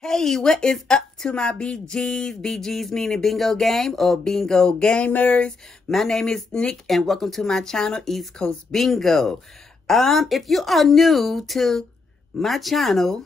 Hey, what is up to my BGs? BGs meaning bingo game or bingo gamers. My name is Nick and welcome to my channel, East Coast Bingo. Um, if you are new to my channel,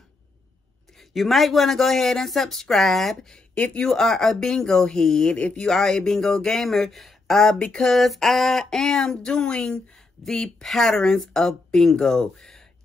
you might want to go ahead and subscribe if you are a bingo head, if you are a bingo gamer, uh, because I am doing the patterns of bingo.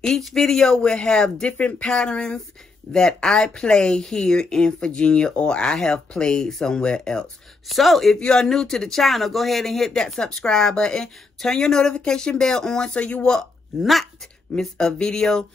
Each video will have different patterns that I play here in Virginia or I have played somewhere else. So if you are new to the channel, go ahead and hit that subscribe button. Turn your notification bell on so you will not miss a video.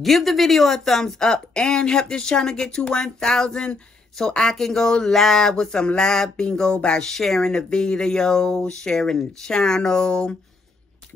Give the video a thumbs up and help this channel get to 1,000 so I can go live with some live bingo by sharing the video, sharing the channel,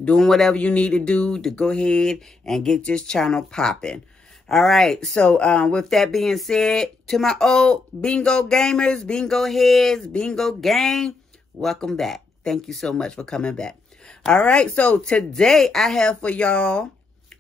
doing whatever you need to do to go ahead and get this channel popping. All right. So um, with that being said, to my old bingo gamers, bingo heads, bingo gang, welcome back. Thank you so much for coming back. All right. So today I have for y'all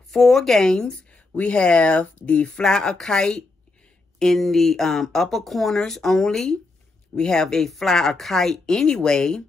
four games. We have the fly a kite in the um, upper corners only. We have a fly a kite anyway.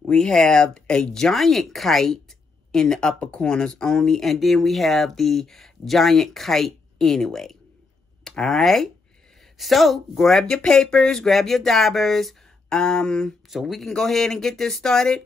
We have a giant kite in the upper corners only. And then we have the giant kite anyway. All right. So grab your papers, grab your dabbers. Um, so we can go ahead and get this started.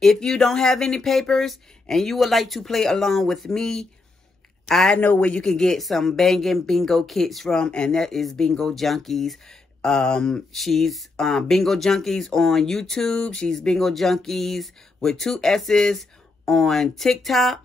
If you don't have any papers and you would like to play along with me, I know where you can get some banging bingo kits from, and that is Bingo Junkies. Um, she's um, Bingo Junkies on YouTube. She's Bingo Junkies with two S's on TikTok.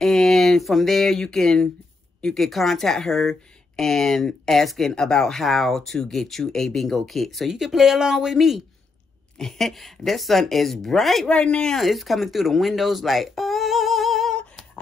And from there, you can you can contact her and asking about how to get you a bingo kit. So you can play along with me. that sun is bright right now. It's coming through the windows like, oh,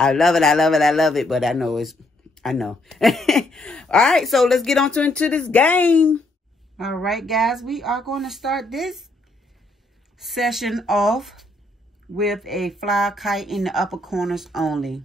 I love it. I love it. I love it. But I know it's, I know. All right. So let's get on to into this game. All right, guys. We are going to start this session off with a fly kite in the upper corners only.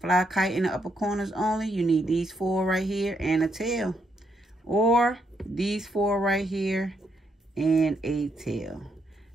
Fly kite in the upper corners only. You need these four right here and a tail. Or these four right here and a tail.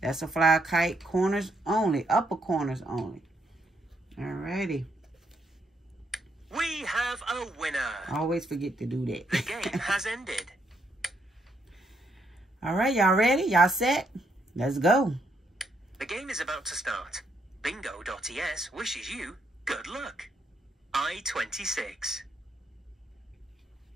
That's a fly kite corners only. Upper corners only. Alrighty. We have a winner. I always forget to do that. The game has ended. All right, y'all ready? Y'all set? Let's go. The game is about to start. Bingo.es wishes you good luck. I-26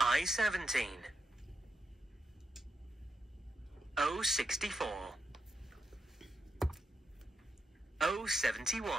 I-17 O-64 O-71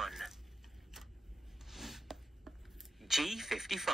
G55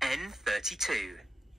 N32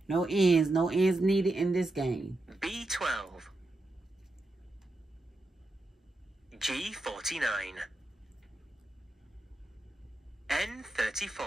No ends. No ends needed in this game. B12 G49 N34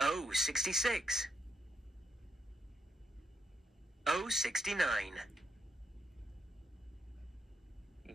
O66 O69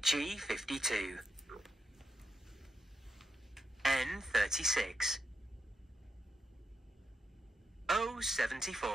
G52 N36 O74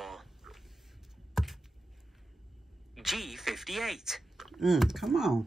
G58 Mm, come on.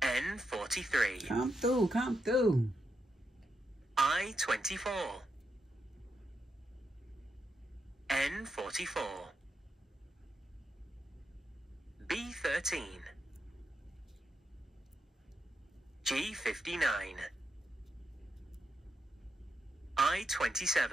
N43 Come through. Come through. I24 N44 B13 G59 I27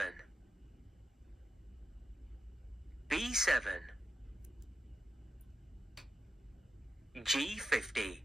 B7 G50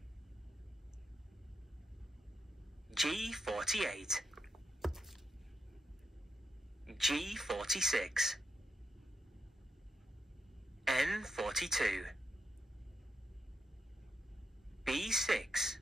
G48 G46 N42 B6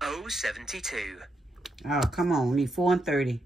O72 Oh, come on. We need 4 and 30.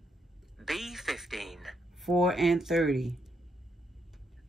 B15 4 4 and 30.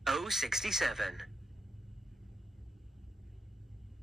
O67.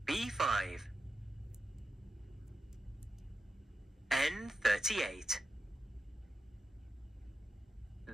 B5. N38.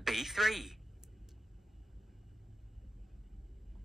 B3.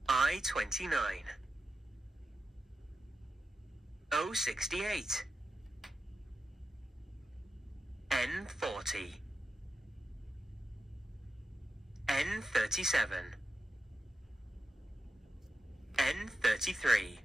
I29. O68. N40. N37. N33.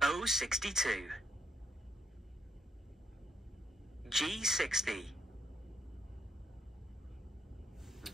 O62. G60.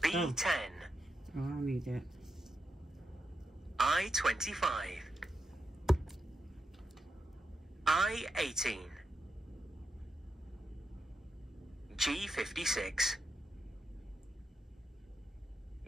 B10. Oh, I need that. I-25. I-18. G56.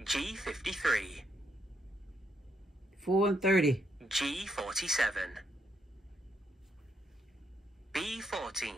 G53. 4 and 30. G47. B14.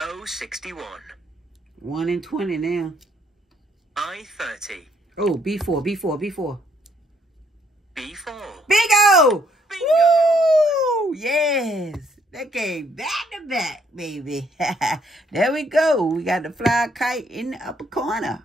O61. 1 and 20 now. I30. Oh, B4, B4, B4. B4. Bingo! Bingo! Woo! Yes. That came back to back, baby. there we go. We got the fly kite in the upper corner.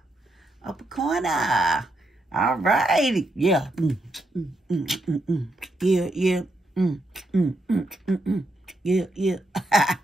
Upper corner. All right. Yeah. Mm, mm, mm, mm, mm. Yeah, yeah. Mm, mm, mm, mm, mm. Yeah, yeah.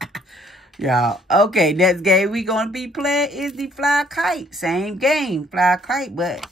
Y'all, okay, next game we gonna be playing is the fly kite. Same game, fly kite, but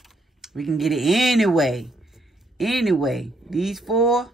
we can get it anyway. Anyway, these four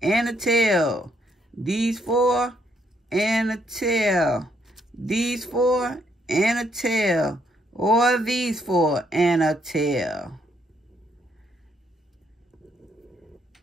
and a tail. These four and a tail. These four and a tail. Or these four and a tail.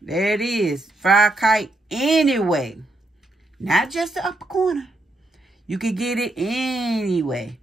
There it is. Fly kite anyway. Not just the upper corner. You can get it anyway.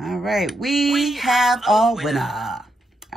All right. We, We have have a a winner. winner.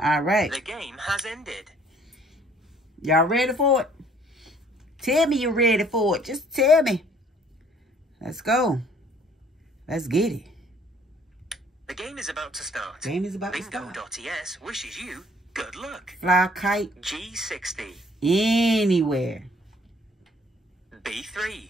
All right. The game has ended. Y'all ready for it? Tell me you're ready for it. Just tell me. Let's go. Let's get it. The game is about to start. Game is about to start. Bingo.es wishes you good luck. Fly kite G60. anywhere. B3.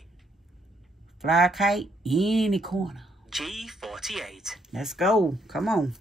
Fly kite any corner. G48. Let's go. Come on.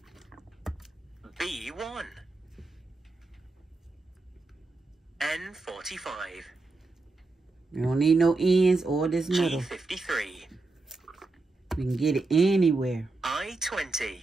B1. N45. We don't need no ends or this middle. G53. We can get it anywhere. I20.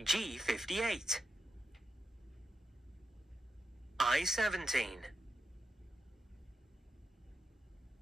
G58. I17.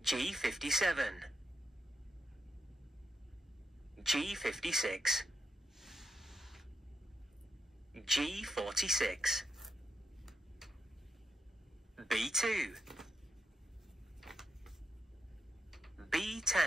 G57. G56. G46. B2. B10.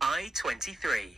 I-23.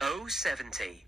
O70.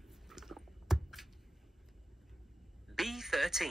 B13.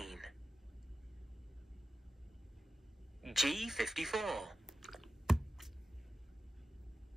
G54.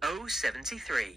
O73.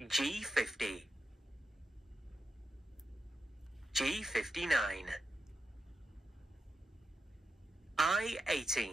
G50. G59. I-18.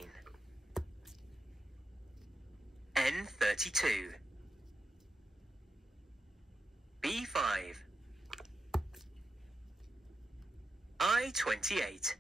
N32. B5. I-28.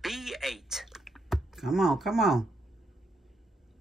B8. Come on, come on.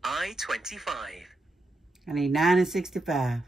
I-25. I need 9 and 65.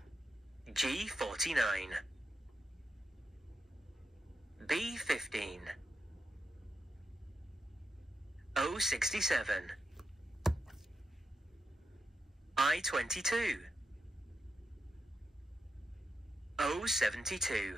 G49. B15. O67. I22. O72.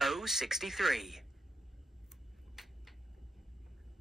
O63.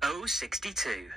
O62.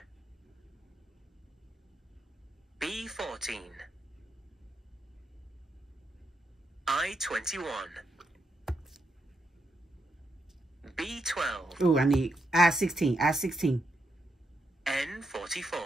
B14. I-21. I-12. Ooh, I need I-16. I-16. N44.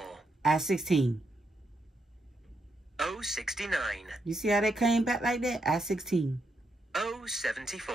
I-16. O69. You see how they came back like that? I-16. O74.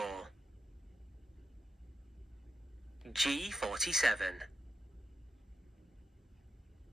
G47.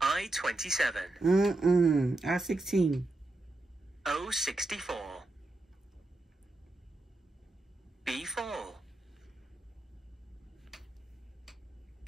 I27. Mm-mm. I-16. O64. B4.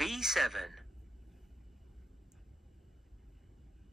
B7.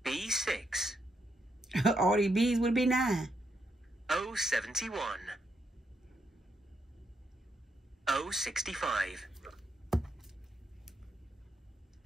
B6. All these B's would be nine. O71. O65.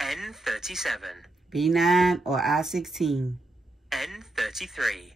N37. B9 or I-16. N33.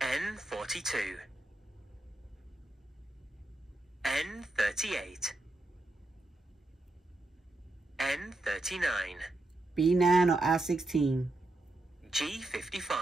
N42. N38. N39. B9 or I-16. G55.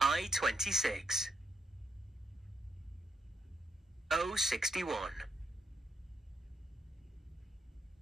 I26. O61.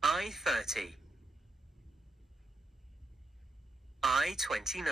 I30. I29.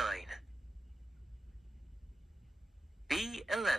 B11.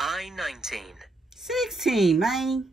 I19. 16, man.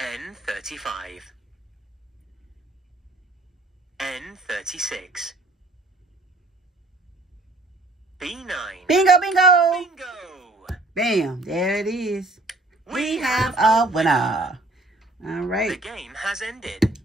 N35. N36. B9. Bingo, bingo. Bingo! Bam. There it is. We We have a winner. All right. The game has ended.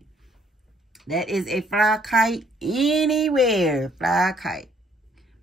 That is a fly kite anywhere. Fly kite.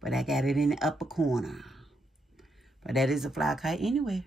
But I got it in the upper corner. But that is a fly kite anywhere.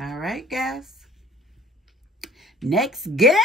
All right, guys. Next game,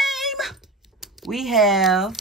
we have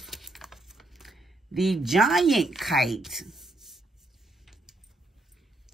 the giant kite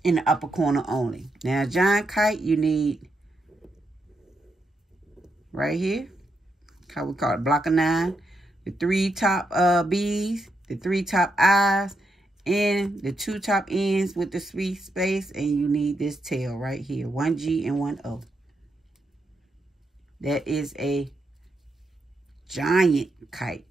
in the upper corner only. Now, giant kite, you need right here, how we call it, block of nine, the three top uh B's, the three top I's, and the two top ends with the sweet space, and you need this tail right here, one G and one O. That is a giant kite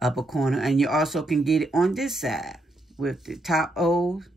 upper corner, and you also can get it on this side with the top O's,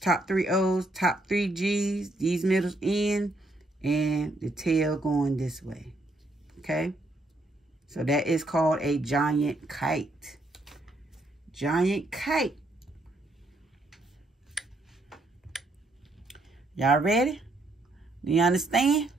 top three O's, top three G's, these middles in, and the tail going this way. Okay? So that is called a giant kite. Giant kite. Y'all ready? Do you understand?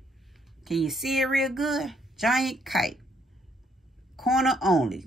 Can you see it real good? Giant kite. Corner only.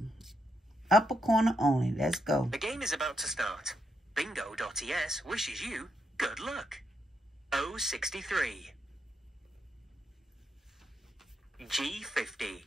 Upper corner only. Let's go. The game is about to start. Bingo.es wishes you good luck. O63. G50.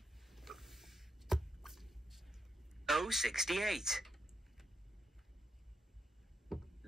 O68.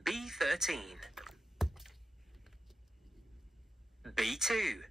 B13. B2.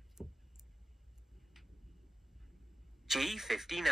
G59.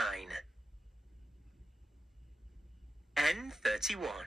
N31.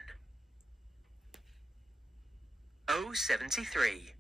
O73.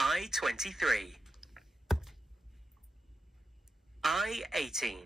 I23. I18.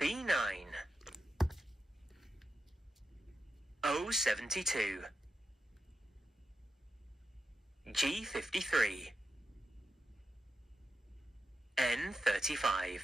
B9. O72. G53. N35.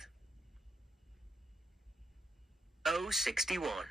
O61.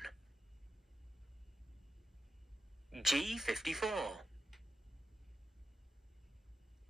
G54.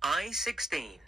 I16.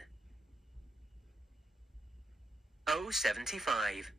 O75.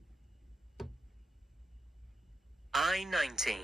I19.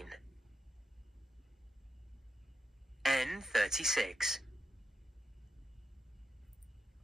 N36.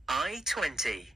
I20.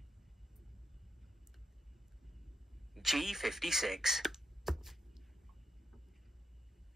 G56,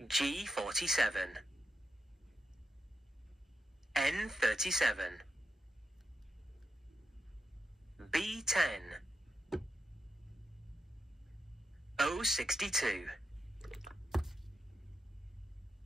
G47, N37, B10, O62,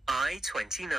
I29,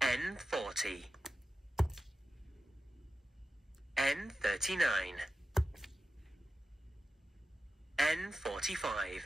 N40, N39. N45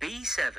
B7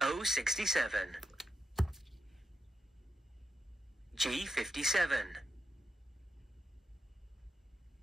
O67 G57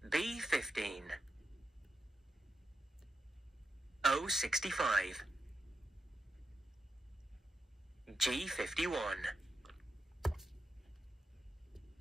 B15 O65 G51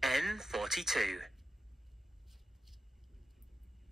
N42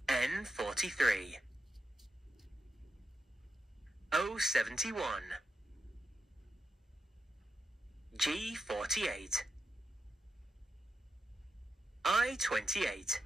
N43 071 G48 I28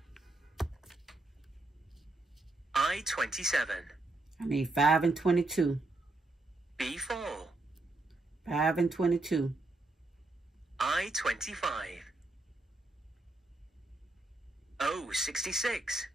I27 I need 5 and 22 B4 5 and 22 I25 066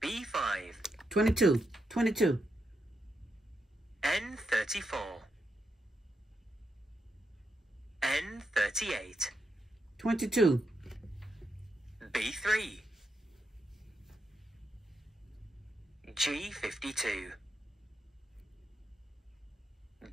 B5. 22. 22. N34. N38. 22. B3. G52.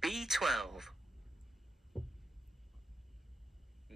B12.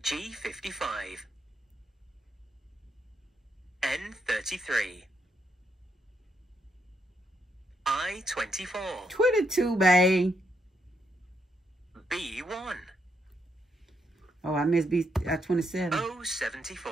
G55. N33. I 24. 22, babe. B 1. Oh, I missed B uh, 27. O 74.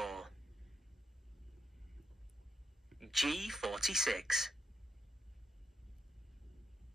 G 46.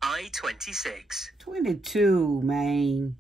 I 26. 22, man.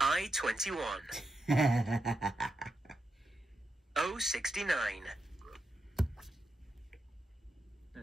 I 21. O 69.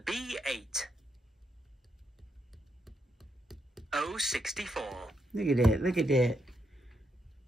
B 8. O 64. Look at that. Look at that.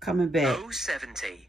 Coming back. O 70.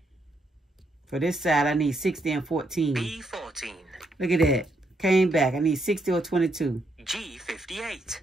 For this side, I need 60 and 14. B 14. Look at that. Came back. I need 60 or 22. G 58.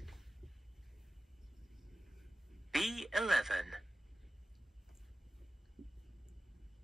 B 11.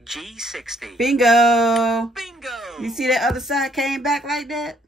G 60. Bingo. Bingo! You see that other side came back like that?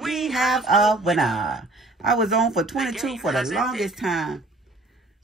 We have a winner. I was on for 22 for the longest time.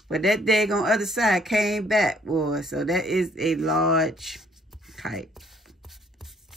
But that daggone other side came back, boy. So that is a large kite.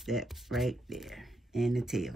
That right there. And the tail.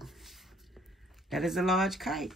That is a large kite.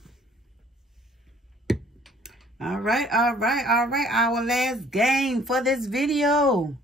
All right, all right, all right. Our last game for this video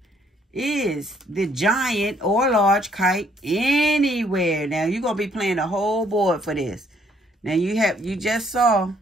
is the giant or large kite anywhere. Now you're gonna be playing the whole board for this. Now you have you just saw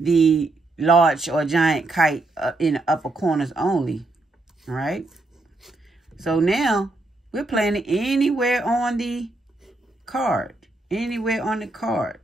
the large or giant kite uh, in the upper corners only. right? So now we're playing it anywhere on the card. Anywhere on the card.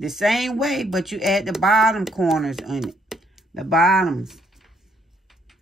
The same way, but you add the bottom corners on it. The bottoms.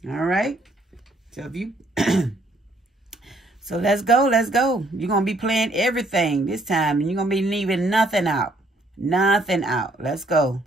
All right. So if you So let's go, let's go. You're gonna be playing everything this time, and you're gonna be leaving nothing out. Nothing out. Let's go.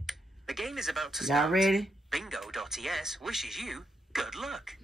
The game is about to start. Y'all ready? Bingo.es wishes you good luck.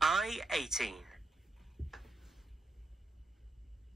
I 18.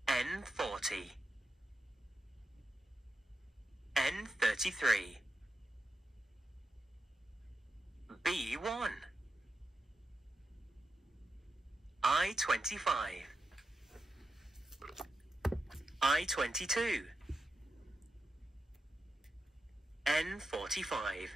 N 40. N 33. B 1. I 25. I 22. N 45.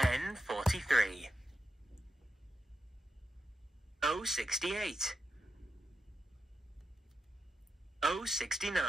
N 43. O 68. O 69.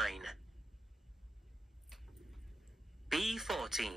B 14.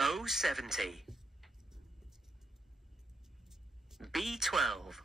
O 70. B 12.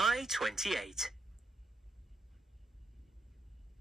I 28.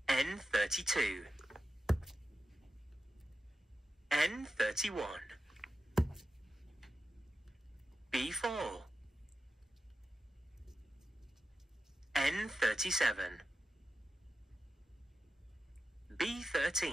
N 32. N 31. B 4. N37 B13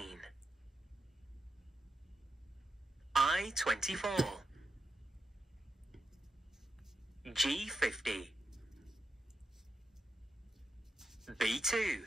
I24 G50 B2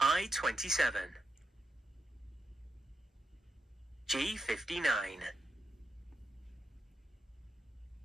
I27 G59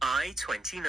I29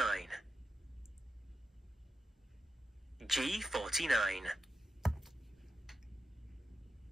G49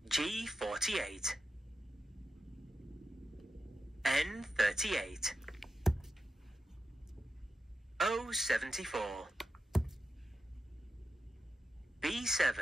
G48 N38 O74 B7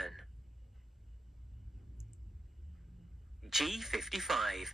G55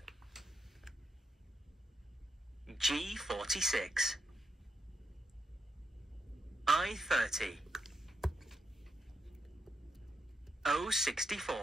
G46 I30 064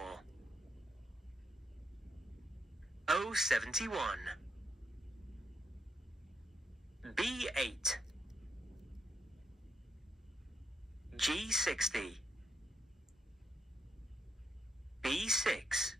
071 B8 G60 B6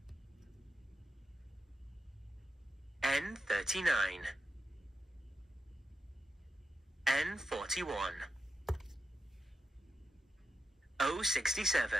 N39 N41 067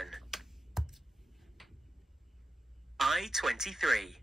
I23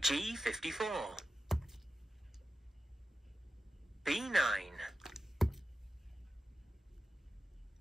G54 B9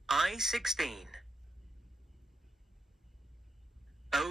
I16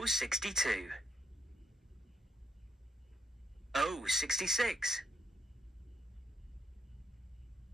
062 066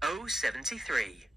073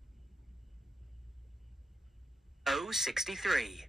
063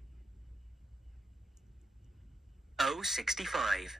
065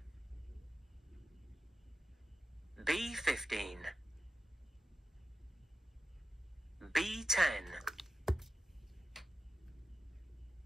B15 B10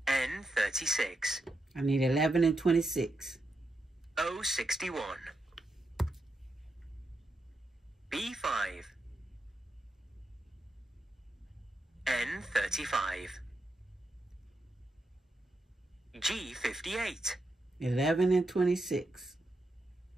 N36 I need 11 and 26. 061 B5 N35 G58 11 and 26.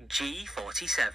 G47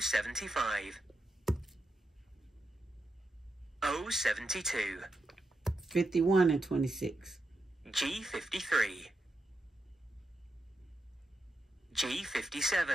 075 072 51 and 26. G53 G57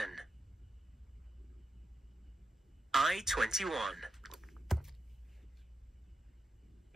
I21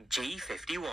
G51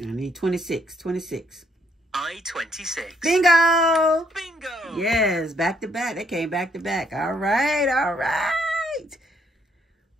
I need 26. 26. I26 Bingo! Bingo! Yes, back to back. They came back to back. All right, all right.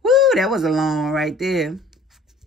Woo, that was a long one right there.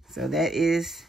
So that is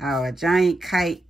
Oh, our giant kite.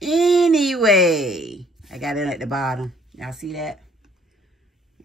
Anyway, I got it at the bottom. Y'all see that?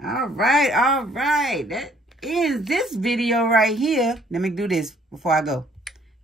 All right, all right. That ends this video right here. Let me do this before I go.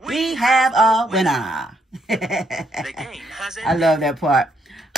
We have a winner. The game has I love that part.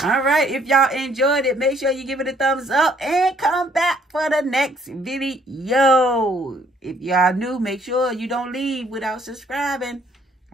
All right, if y'all enjoyed it, make sure you give it a thumbs up and come back for the next video. If y'all new, make sure you don't leave without subscribing.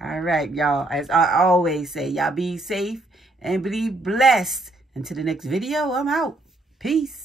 All right, y'all. As I always say, y'all be safe and be blessed. Until the next video, I'm out. Peace.